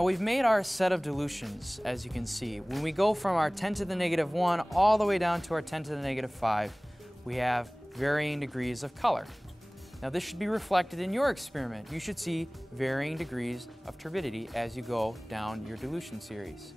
Now we've made our set of dilutions, as you can see. When we go from our 10 to the negative 1 all the way down to our 10 to the negative 5, we have varying degrees of color. Now this should be reflected in your experiment. You should see varying degrees of turbidity as you go down your dilution series.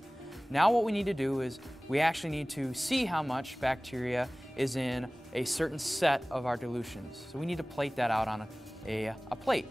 Now what we need to do is we actually need to see how much bacteria is in a certain set of our dilutions. So we need to plate that out on a, a, a plate.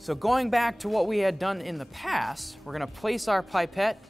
So going back to what we had done in the past, we're going to place our pipette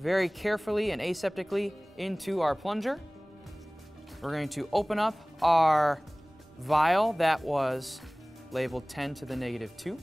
very carefully and aseptically into our plunger. We're going to open up our vial that was labeled 10 to the negative 2.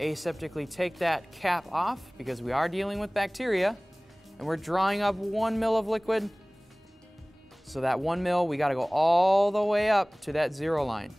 Aseptically take that cap off because we are dealing with bacteria and we're drawing up one mil of liquid. So that one mil, we got to go all the way up to that zero line.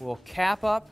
We'll cap up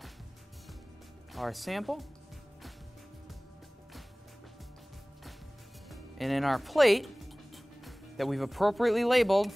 our sample. And in our plate that we've appropriately labeled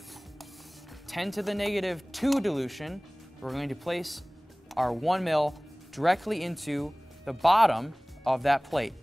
10 to the negative 2 dilution, we're going to place our 1 mil directly into the bottom of that plate.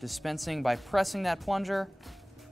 Dispensing by pressing that plunger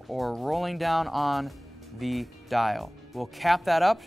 or rolling down on the dial. We'll cap that up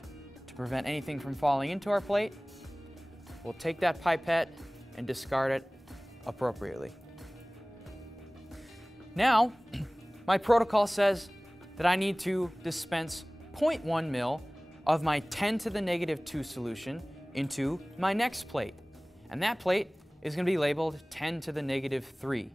to prevent anything from falling into our plate. We'll take that pipette and discard it appropriately. Now, my protocol says that I need to dispense 0.1 mil of my 10 to the negative 2 solution into my next plate. And that plate is going to be labeled 10 to the negative 3.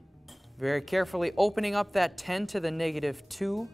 Very carefully opening up that 10 to the negative 2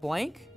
blank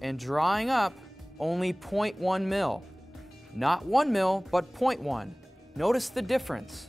and drawing up only 0.1 mil. Not 1 mil, but 0.1. Notice the difference.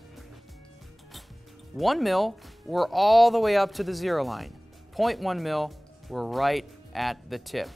1 mil, we're all the way up to the zero line. 0.1 mil, we're right at the tip.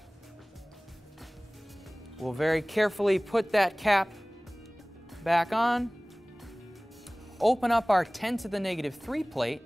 We'll very carefully put that cap back on, open up our 10 to the negative 3 plate,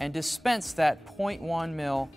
and dispense that 0.1 mil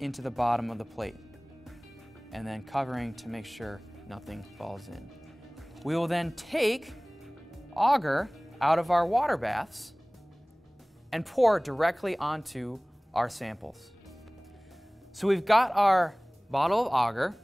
into the bottom of the plate, and then covering to make sure nothing falls in. We will then take agar out of our water baths and pour directly onto our samples. So we've got our bottle of agar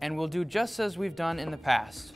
and we'll do just as we've done in the past.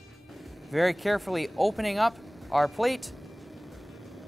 Very carefully opening up our plate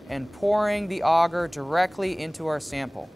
and pouring the agar directly into our sample.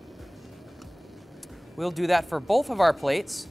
We'll do that for both of our plates.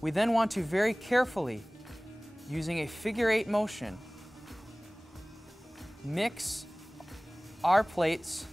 We then want to very carefully, using a figure eight motion, mix our plates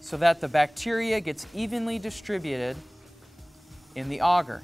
so that the bacteria gets evenly distributed in the agar.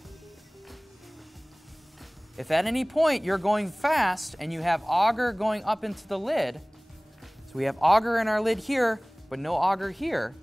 If at any point you're going fast and you have agar going up into the lid, so we have agar in our lid here, but no agar here,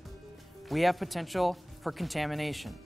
we have potential for contamination.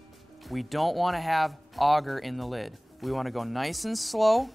We don't want to have agar in the lid. We want to go nice and slow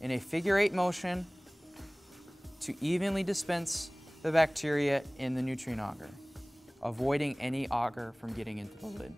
in a figure eight motion to evenly dispense the bacteria in the nutrient agar, avoiding any agar from getting into the lid.